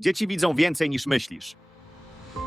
Dzieci widzą więcej niż myślisz.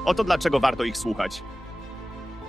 Oto dlaczego warto ich słuchać.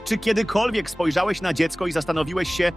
Czy kiedykolwiek spojrzałeś na dziecko i zastanowiłeś się,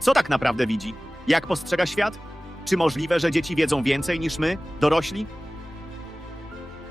co tak naprawdę widzi? Jak postrzega świat? Czy możliwe, że dzieci wiedzą więcej niż my, dorośli?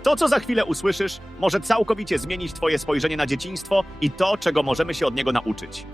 To, co za chwilę usłyszysz, może całkowicie zmienić Twoje spojrzenie na dzieciństwo i to, czego możemy się od niego nauczyć.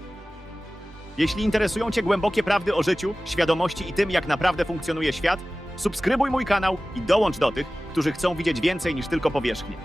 Jeśli interesują Cię głębokie prawdy o życiu, świadomości i tym, jak naprawdę funkcjonuje świat, subskrybuj mój kanał i dołącz do tych, którzy chcą widzieć więcej niż tylko powierzchnię.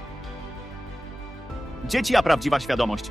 Dzieci a prawdziwa świadomość.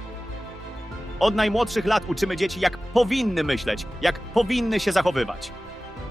Od najmłodszych lat uczymy dzieci, jak powinny myśleć, jak powinny się zachowywać.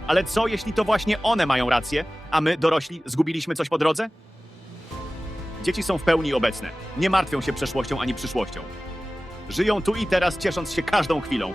Ale co, jeśli to właśnie one mają rację, a my, dorośli, zgubiliśmy coś po drodze? Dzieci są w pełni obecne. Nie martwią się przeszłością ani przyszłością. Żyją tu i teraz, ciesząc się każdą chwilą.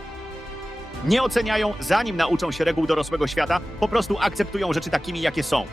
Nie oceniają, zanim nauczą się reguł dorosłego świata, po prostu akceptują rzeczy takimi, jakie są.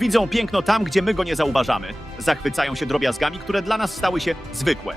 Widzą piękno tam, gdzie my go nie zauważamy. Zachwycają się drobiazgami, które dla nas stały się zwykłe.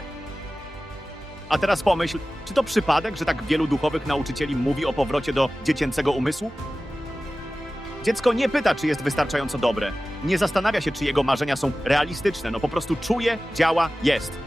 A teraz pomyśl, czy to przypadek, że tak wielu duchowych nauczycieli mówi o powrocie do dziecięcego umysłu? Dziecko nie pyta, czy jest wystarczająco dobre. Nie zastanawia się, czy jego marzenia są realistyczne. No po prostu czuje, działa, jest.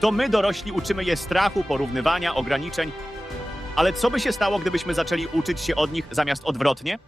To my, dorośli, uczymy je strachu, porównywania, ograniczeń. Ale co by się stało, gdybyśmy zaczęli uczyć się od nich zamiast odwrotnie?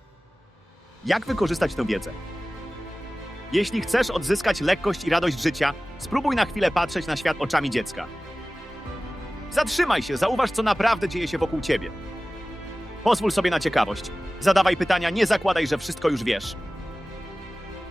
Jak wykorzystać tę wiedzę? Jeśli chcesz odzyskać lekkość i radość życia, spróbuj na chwilę patrzeć na świat oczami dziecka. Zatrzymaj się, zauważ, co naprawdę dzieje się wokół ciebie. Pozwól sobie na ciekawość. Zadawaj pytania, nie zakładaj, że wszystko już wiesz.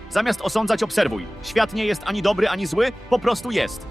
Zamiast osądzać, obserwuj. Świat nie jest ani dobry, ani zły, po prostu jest.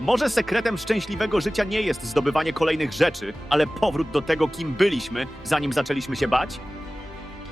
Może sekretem szczęśliwego życia nie jest zdobywanie kolejnych rzeczy, ale powrót do tego, kim byliśmy, zanim zaczęliśmy się bać?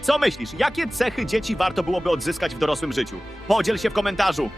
Co myślisz, jakie cechy dzieci warto byłoby odzyskać w dorosłym życiu? Podziel się w komentarzu.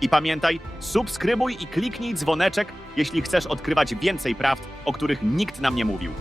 I pamiętaj, subskrybuj i kliknij dzwoneczek, jeśli chcesz odkrywać więcej prawd, o których nikt nam nie mówił.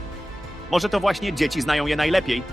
Może to właśnie dzieci znają je najlepiej,